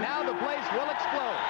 Now the place will explode.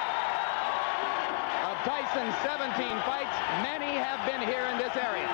Of Tyson's 17 fights, many have been here in this area.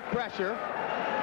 What pressure,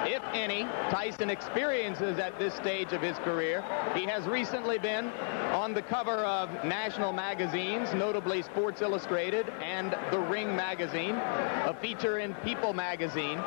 if any, Tyson experiences at this stage of his career. He has recently been on the cover of national magazines, notably Sports Illustrated and The Ring magazine, a feature in People magazine.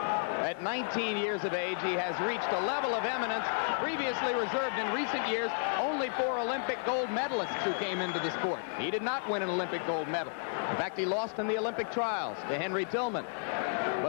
At 19 years of age, he has reached a level of eminence previously reserved in recent years only for Olympic gold medalists who came into the sport. He did not win an Olympic gold medal. In fact, he lost in the Olympic trials to Henry Tillman.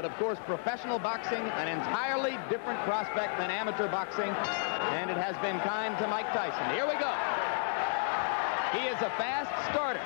But of course, professional boxing, an entirely different prospect than amateur boxing, and it has been kind to Mike Tyson. Here we go. He is a fast starter.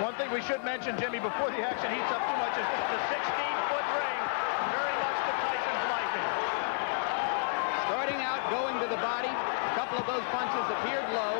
One thing we should mention, Jimmy, before the action heats up too much, is this is a 16-foot ring, very much to Tyson's liking. Starting out, going to the body. A couple of those punches appeared low.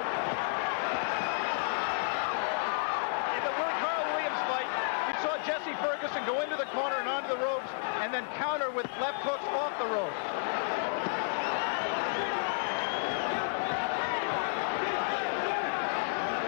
In the Will Carl Williams fight, we saw Jesse Ferguson go into the corner and onto the ropes, and then counter with left hooks off the ropes.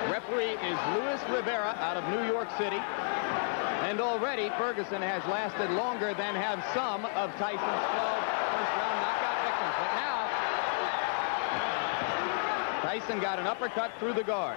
Referee is Luis Rivera out of New York City. And already Ferguson has lasted longer than have some of Tyson's 12 first round knockout victims. But now, Tyson got an uppercut through the guard.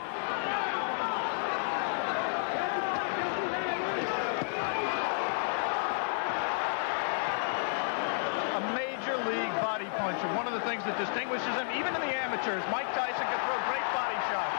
A major league body puncher. One of the things that distinguishes him, even in the amateurs, Mike Tyson can throw great body shots.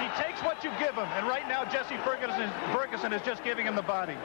He takes what you give him, and right now Jesse Ferguson, Ferguson is just giving him the body.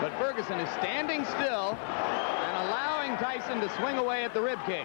But Ferguson is standing still and allowing Tyson to swing away at the rib cage.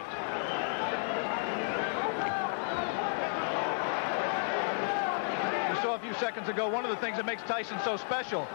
We saw a few seconds ago one of the things that makes Tyson so special.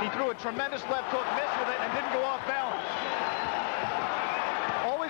He threw a tremendous left hook, missed with it, and didn't go off balance.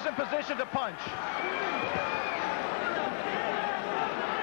Always in position to punch.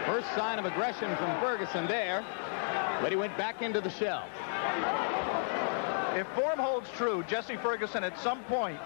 First sign of aggression from Ferguson there, but he went back into the shell. If form holds true, Jesse Ferguson at some point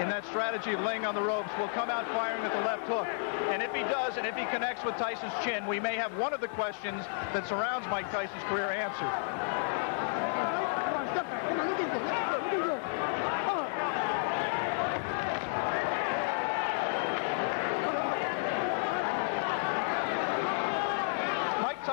in that strategy of laying on the ropes will come out firing with the left hook. And if he does, and if he connects with Tyson's chin, we may have one of the questions that surrounds Mike Tyson's career answered.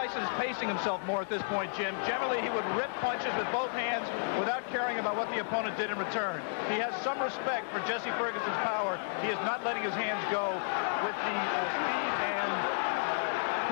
Mike Tyson is pacing himself more at this point, Jim. Generally, he would rip punches with both hands without caring about what the opponent did in return. He has some respect for Jesse Ferguson's power. He is not letting his hands go with the uh, speed and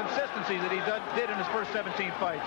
consistency that he did in his first 17 fights.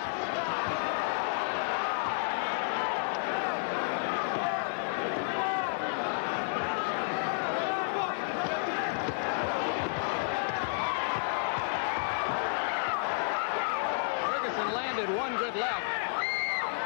Ferguson landed one good left.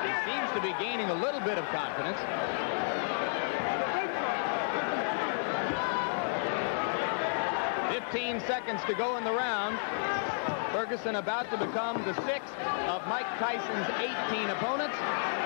He seems to be gaining a little bit of confidence. Fifteen seconds to go in the round. Ferguson about to become the sixth of Mike Tyson's 18 opponents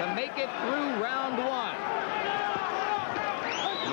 to make it through round one.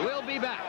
We'll be back.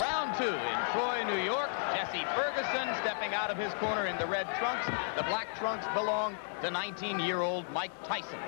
Round two in Troy, New York. Jesse Ferguson stepping out of his corner in the red trunks. The black trunks belong to 19-year-old Mike Tyson.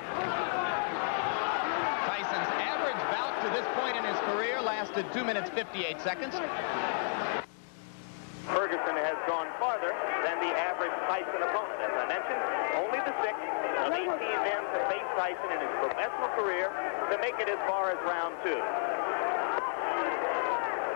Tyson's average bout to this point in his career lasted 2 minutes 58 seconds. Ferguson has gone farther than the average Tyson opponent. As I mentioned, only the sixth of 18 men to face Tyson in his professional career to make it as far as round two.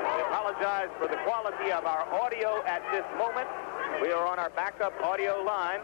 We apologize for the quality of our audio at this moment. We are on our backup audio line.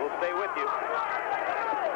We'll stay with you.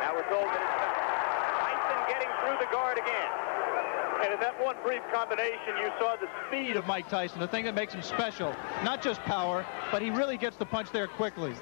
Now we're told that it's Tyson getting through the guard again. And in that one brief combination, you saw the speed of Mike Tyson, the thing that makes him special. Not just power, but he really gets the punch there quickly.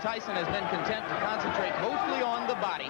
Tyson has been content to concentrate mostly on the body.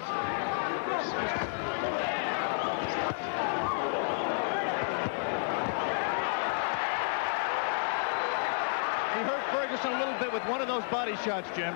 He hurt Ferguson a little bit with one of those body shots, Jim.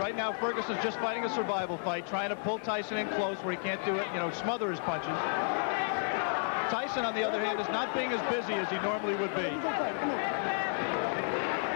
Right now, Ferguson's just fighting a survival fight, trying to pull Tyson in close where he can't do it, you know, smother his punches. Tyson, on the other hand, is not being as busy as he normally would be.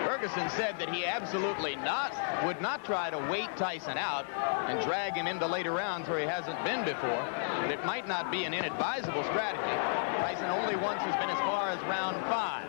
Ferguson said that he absolutely not would not try to wait Tyson out and drag him into later rounds where he hasn't been before. But it might not be an inadvisable strategy. Tyson only once has been as far as round five.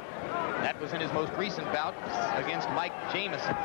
That was in his most recent bout against Mike Jameson.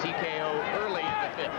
TKO early in the fifth.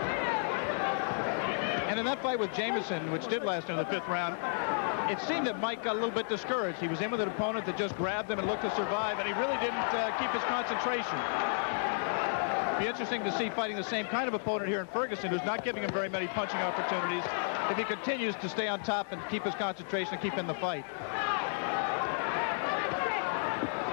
And in that fight with Jameson, which did last into the fifth round, it seemed that Mike got a little bit discouraged. He was in with an opponent that just grabbed him and looked to survive, and he really didn't uh, keep his concentration. Be interesting to see fighting the same kind of opponent here in Ferguson, who's not giving him very many punching opportunities, if he continues to stay on top and keep his concentration and keep in the fight.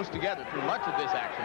close together through much of this action.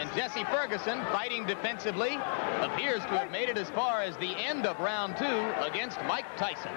And Jesse Ferguson, fighting defensively, appears to have made it as far as the end of round two against Mike Tyson.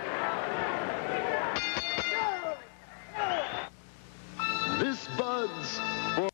This for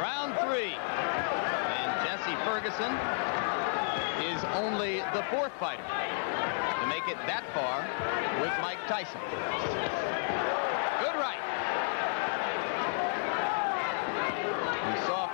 round three. And Jesse Ferguson is only the fourth fighter to make it that far with Mike Tyson. Good right. We saw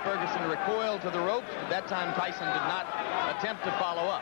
Ferguson recoil to the ropes, but that time Tyson did not attempt to follow up.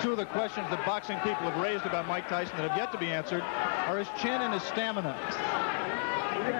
two of the questions that boxing people have raised about Mike Tyson that have yet to be answered are his chin and his stamina.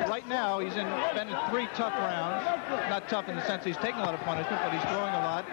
Right now, he's in, been in three tough rounds. Not tough in the sense he's taking a lot of punishment, but he's throwing a lot.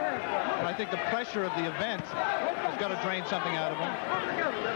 And I think the pressure of the event has got to drain something out of him.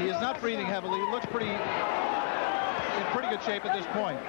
He is not breathing heavily. He looks pretty in pretty good shape at this point.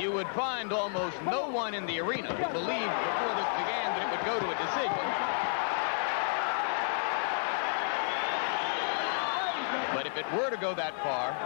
You would find almost no one in the arena who believed before this began that it would go to a decision. But if it were to go that far,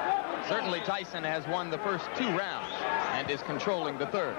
certainly Tyson has won the first two rounds and is controlling the third.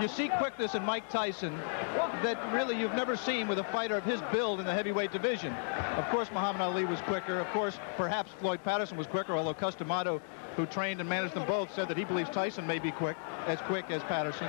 You see quickness in Mike Tyson that really you've never seen with a fighter of his build in the heavyweight division. Of course, Muhammad Ali was quicker. Of course, perhaps Floyd Patterson was quicker, although Cus D'Amato, who trained and managed them both, said that he believes Tyson may be quick, as quick as Patterson.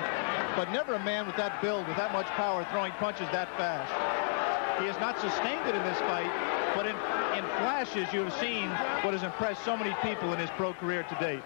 But never a man with that build, with that much power, throwing punches that fast. He has not sustained it in this fight, but in, in flashes, you have seen what has impressed so many people in his pro career to date.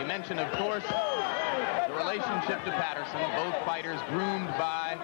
You mentioned, of course, the relationship to Patterson. Both fighters groomed by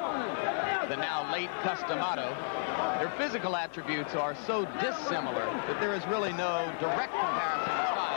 the now late Cus D'Amato. Their physical attributes are so dissimilar that there is really no direct comparison in style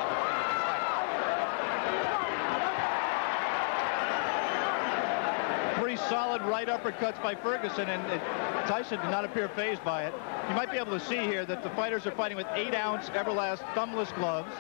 pretty solid right uppercuts by Ferguson, and it, Tyson did not appear fazed by it. You might be able to see here that the fighters are fighting with 8-ounce Everlast thumbless gloves.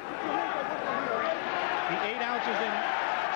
The 8 ounces in,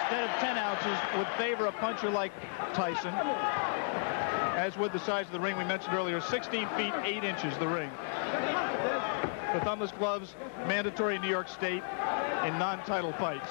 instead of 10 ounces would favor a puncher like Tyson. As with the size of the ring we mentioned earlier, 16 feet 8 inches the ring. The thumbless gloves mandatory in New York State in non-title fights.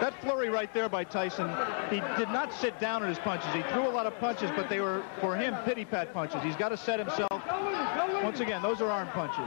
That flurry right there by Tyson, he did not sit down in his punches. He threw a lot of punches, but they were, for him, pity-pat punches. He's got to set himself. Once again, those are arm punches.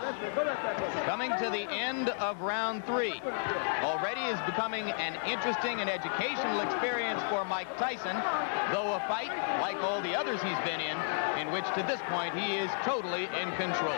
Coming to the end of round three. Already is becoming an interesting and educational experience for Mike Tyson, though a fight, like all the others he's been in, in which to this point he is totally in control.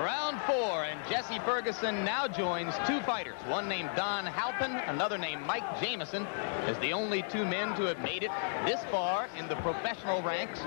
Round four, and Jesse Ferguson now joins two fighters, one named Don Halpin, another named Mike Jameson, as the only two men to have made it this far in the professional ranks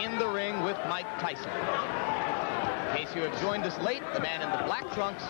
in the ring with Mike Tyson. In case you have joined us late, the man in the black trunks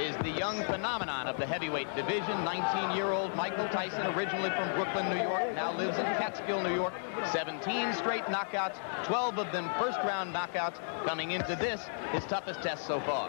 is the young phenomenon of the heavyweight division, 19-year-old Michael Tyson, originally from Brooklyn, New York, now lives in Catskill, New York. 17 straight knockouts, 12 of them first-round knockouts, coming into this, his toughest test so far.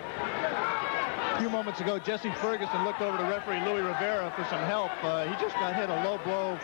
A few moments ago, Jesse Ferguson looked over to referee Louis Rivera for some help. Uh, he just got hit a low blow,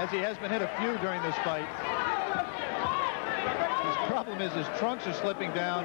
as he has been hit a few during this fight. His problem is his trunks are slipping down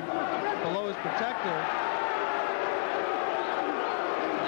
below his protector.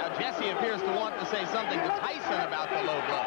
Now, Jesse appears to want to say something to Tyson about the low blow.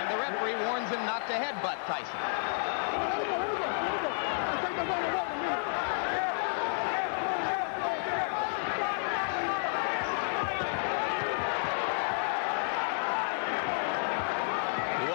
And the referee warns him not to headbutt Tyson.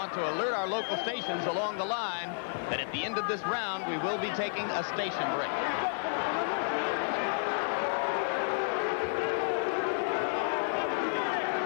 Want to alert our local stations along the line that at the end of this round, we will be taking a station break.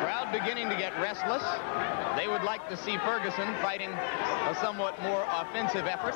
Crowd beginning to get restless. They would like to see Ferguson fighting a somewhat more offensive effort.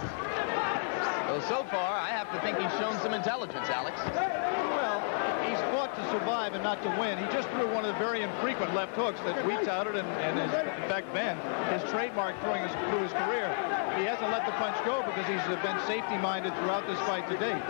Though so far, I have to think he's shown some intelligence, Alex. Well, he's fought to survive and not to win. He just threw one of the very infrequent left hooks that we touted and, and has, in fact, Ben, his trademark throwing his, through his career. He hasn't let the punch go because he's been safety-minded throughout this fight to date.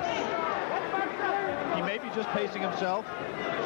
He may be just pacing himself,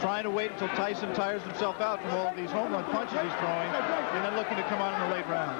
trying to wait until Tyson tires himself out from all these home run punches he's throwing, and then looking to come on in the late rounds.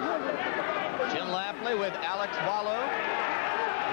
Jim Lampley with Alex Wallau.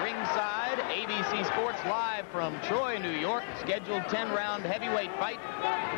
Ringside, ABC Sports live from Troy, New York. Scheduled 10-round heavyweight fight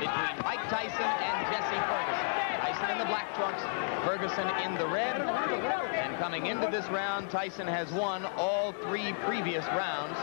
between Mike Tyson and Jesse Ferguson. Tyson in the black trunks, Ferguson in the red. And coming into this round, Tyson has won all three previous rounds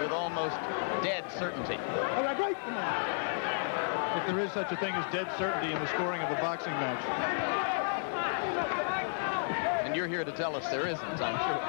with almost dead certainty. If there is such a thing as dead certainty in the scoring of a boxing match. And you're here to tell us there isn't, I'm sure.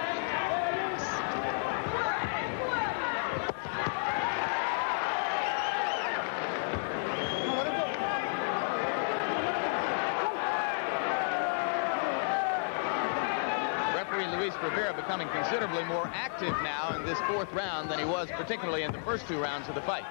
Referee Luis Rivera becoming considerably more active now in this fourth round than he was particularly in the first two rounds of the fight.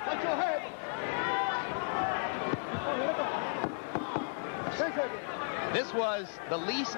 This was the least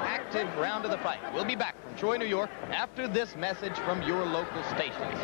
active round of the fight. We'll be back from Troy, New York after this message from your local stations.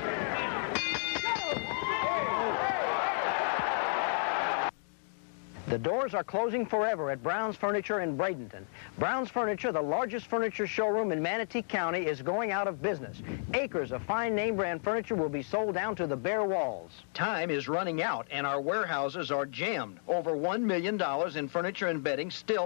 The doors are closing forever at Brown's Furniture in Bradenton. Brown's Furniture, the largest furniture showroom in Manatee County, is going out of business. Acres of fine name brand furniture will be sold down to the bare walls. Time is running out, and our warehouses are jammed. Over $1 million in furniture and bedding still.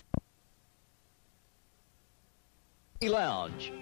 Lounge.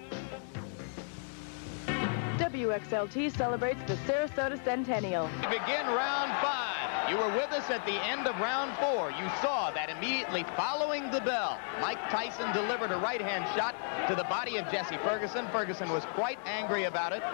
WXLT celebrates the Sarasota Centennial. Begin round five. You were with us at the end of round four. You saw that immediately following the bell, Mike Tyson delivered a right-hand shot to the body of Jesse Ferguson. Ferguson was quite angry about it.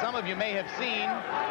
Some of you may have seen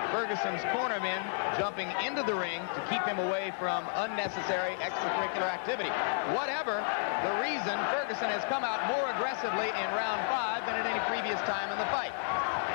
Ferguson's cornermen jumping into the ring to keep him away from unnecessary extracurricular activity. Whatever the reason, Ferguson has come out more aggressively in round five than at any previous time in the fight.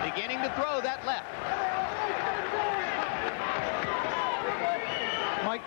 Beginning to throw that left.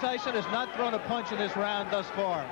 Mike Tyson has not thrown a punch in this round thus far.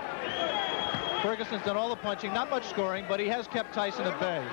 Ferguson's done all the punching, not much scoring, but he has kept Tyson at bay.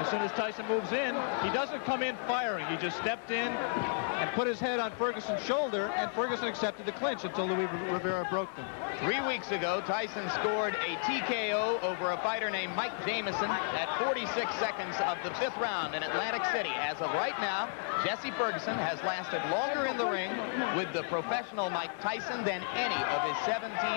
As soon as Tyson moves in, he doesn't come in firing. He just stepped in and put his head on Ferguson's shoulder, and Ferguson accepted the clinch until Louis Rivera broke them. Three weeks ago, Tyson scored a TKO over a fighter named Mike Jameson at 46 seconds of the fifth round in Atlantic City. As of right now, Jesse Ferguson has lasted longer in the ring with the professional Mike Tyson than any of his 17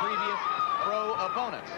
previous pro opponents.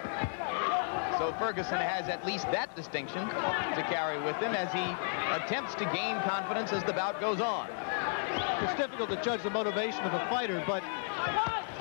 So Ferguson has at least that distinction to carry with him as he attempts to gain confidence as the bout goes on. It's difficult to judge the motivation of a fighter, but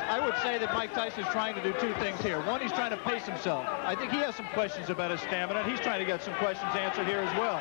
I would say that Mike Tyson is trying to do two things here. One, he's trying to pace himself. I think he has some questions about his stamina, and he's trying to get some questions answered here as well.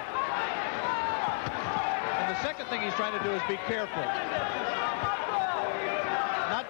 And the second thing he's trying to do is be careful.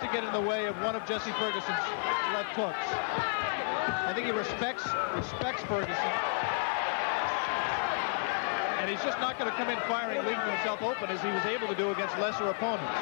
To get in the way of one of Jesse Ferguson's left hooks. I think he respects respects Ferguson. And he's just not going to come in firing, leaving himself open as he was able to do against lesser opponents.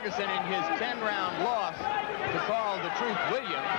Ferguson in his 10-round loss to Carl the Truth Williams,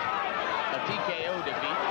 a TKO defeat,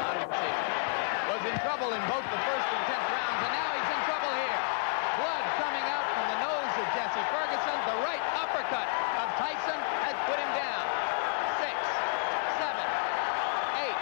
was in trouble in both the first and 10th rounds, and now he's in trouble here. Blood coming out from the nose of Jesse Ferguson. The right uppercut of Tyson has put him down. Six, seven, eight.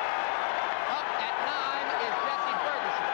Up at nine is Jesse Ferguson.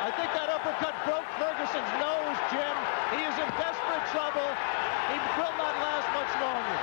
I think that uppercut broke Ferguson's nose, Jim. He is in desperate trouble. He will not last much longer.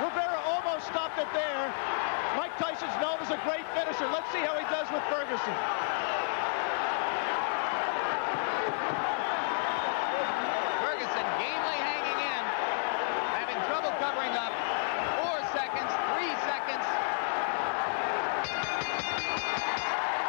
Rivera almost stopped it there. Mike Tyson's known as a great finisher. Let's see how he does with Ferguson. Ferguson gamely hanging in, having trouble covering up. Four seconds, three seconds.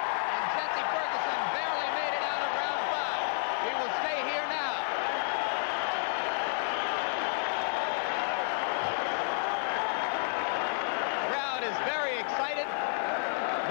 And Jesse Ferguson barely made it out of round five. He will stay here now. Crowd is very excited.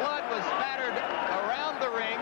Blood was spattered around the ring.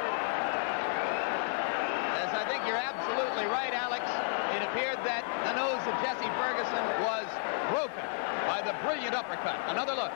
As I think you're absolutely right, Alex. It appeared that the nose of Jesse Ferguson was broken by the brilliant uppercut. Another look.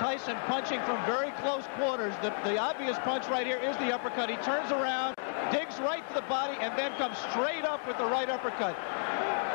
Tyson punching from very close quarters. The, the obvious punch right here is the uppercut. He turns around, digs right to the body, and then comes straight up with the right uppercut.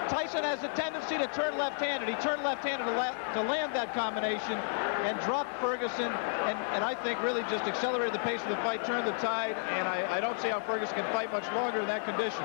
Tyson has a tendency to turn left-handed. He turned left-handed to, la to land that combination and dropped Ferguson, and, and I think really just accelerated the pace of the fight, turned the tide, and I, I don't see how Ferguson can fight much longer in that condition.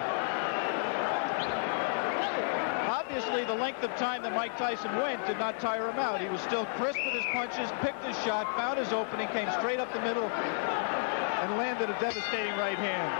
Obviously, the length of time that Mike Tyson went did not tire him out. He was still crisp with his punches, picked his shot, found his opening, came straight up the middle, and landed a devastating right hand.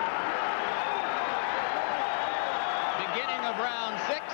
Beginning of round six.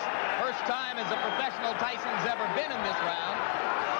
First time as a professional Tyson's ever been in this round.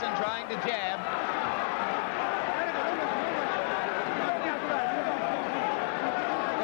Ferguson trying to jab.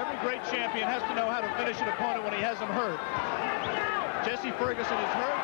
Every great champion has to know how to finish an opponent when he has him hurt. Jesse Ferguson is hurt.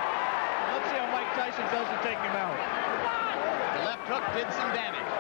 Let's see how Mike Tyson does to take him out. The left hook did some damage.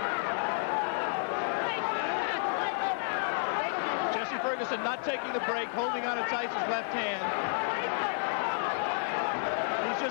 Jesse Ferguson not taking the break, holding on to Tyson's left hand.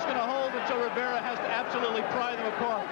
Just going to hold until Rivera has to absolutely pry them apart.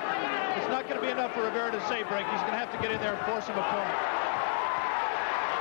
It's not going to be enough for Rivera to say break. He's going to have to get in there and force him apart.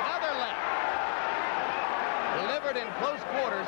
Another left. Delivered in close quarters.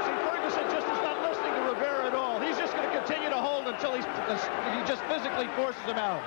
See, Ferguson just is not listening to Rivera at all. He's just going to continue to hold until he's, he just physically forces him out.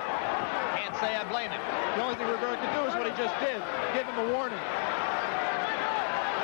Can't say I blame him. The only thing Rivera can do is what he just did, give him a warning.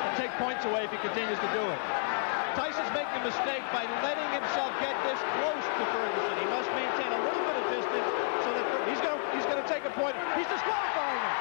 And take points away if he continues to do it. Tyson's making a mistake by letting himself get this close to Ferguson. He must maintain a little bit of distance so that he's going he's to take a point. He's disqualifying him.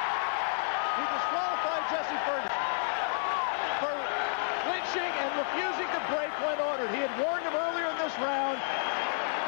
He disqualified Jesse Ferguson for clinching and refusing to break when ordered. He had warned him earlier in this round.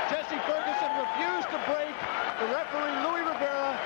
Jesse Ferguson refused to break. The referee, Louis Rivera,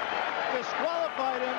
disqualified him.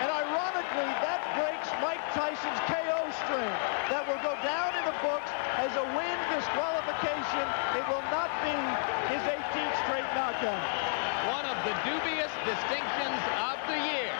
And ironically, that breaks Mike Tyson's KO string. that will go down in the books as a win disqualification. It will not be his 18th straight knockout. One of the dubious distinctions of the year.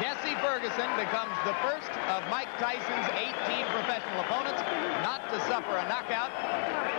Jesse Ferguson becomes the first of Mike Tyson's 18 professional opponents not to suffer a knockout,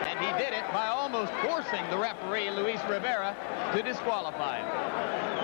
and he did it by almost forcing the referee, Luis Rivera, to disqualify him.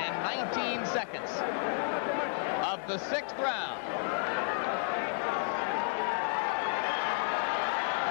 And 19 seconds of the sixth round.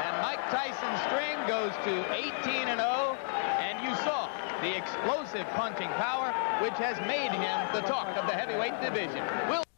And Mike Tyson's string goes to 18 and 0, and you saw the explosive punching power which has made him the talk of the heavyweight division. We'll